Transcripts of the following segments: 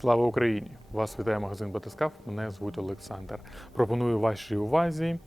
Слава Україні! Вас вітає магазин Батискаф. Мене звуть Олександр. Пропоную вашій увазі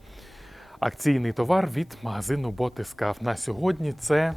акційний товар від магазину Ботискаф. На сьогодні це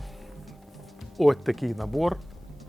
ось такий набор.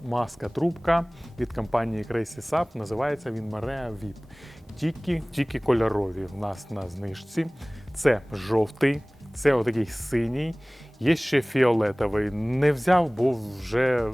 Маска трубка від компанії Crazy Sap. Називається він Marea VIP. Тільки, тільки кольорові в нас на знижці. Це жовтий, це отакий синій, є ще фіолетовий. Не взяв, бо вже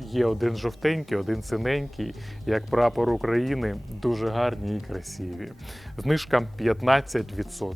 є один жовтенький, один синенький, як прапор України, дуже гарні і красиві. Знижка 15%.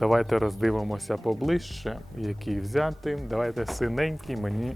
Давайте роздивимося поближче, який взяти. Давайте синенький, мені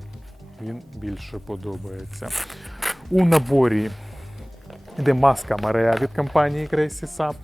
він більше подобається. У наборі йде маска Мареа від компанії Crazy Sap.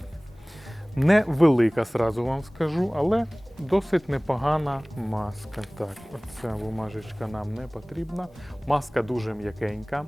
Невелика, сразу вам скажу, але досить непогана маска. Так, оця бумажечка нам не потрібна. Маска дуже м'якенька,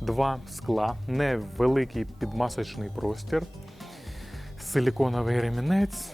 два скла, невеликий підмасочний простір, силіконовий ремінець.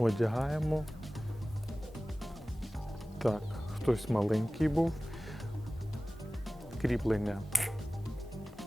Одягаємо. Так, хтось маленький був. Кріплення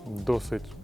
досить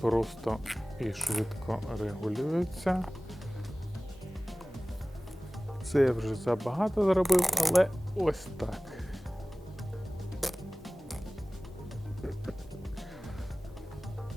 просто і швидко регулюється. Це я вже забагато зробив, але ось так.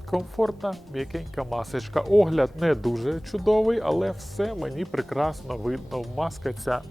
Комфортна, м'якенька масочка. Огляд не дуже чудовий, але все мені прекрасно видно. Маска ця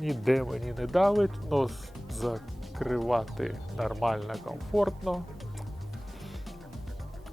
ніде мені не давить, нос закривати нормально, комфортно.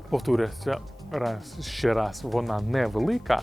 Повторюся раз, ще раз, вона невелика,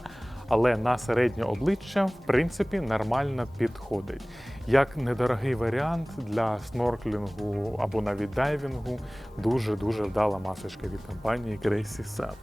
але на середнє обличчя, в принципі, нормально підходить. Як недорогий варіант для снорклінгу або навіть дайвінгу, дуже-дуже вдала масочка від компанії Crazy Sap.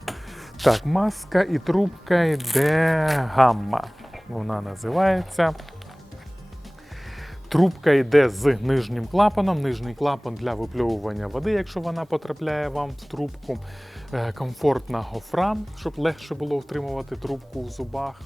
Так, маска і трубка йде гамма. Вона називається. Трубка йде з нижнім клапаном. Нижній клапан для випльовування води, якщо вона потрапляє вам в трубку. Е, Комфортна гофра, щоб легше було втримувати трубку в зубах.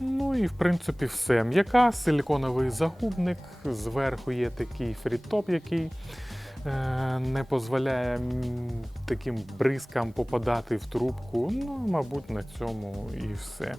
Ну і в принципі все. М'яка, силіконовий загубник. Зверху є такий фрітоп, який е, не дозволяє таким бризкам попадати в трубку. Ну, мабуть, на цьому і все.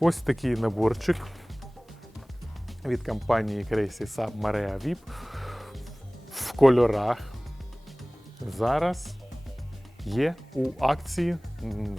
Ось такий наборчик від компанії Crazy Sap Marea VIP в кольорах. Зараз є у акції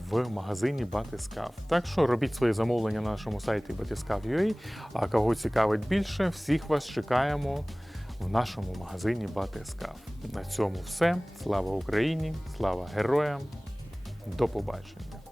в магазині Батискав. Так що робіть свої замовлення на нашому сайті Batiskav.ua. А кого цікавить більше, всіх вас чекаємо в нашому магазині Батискав. На цьому все. Слава Україні! Слава героям! До побачення!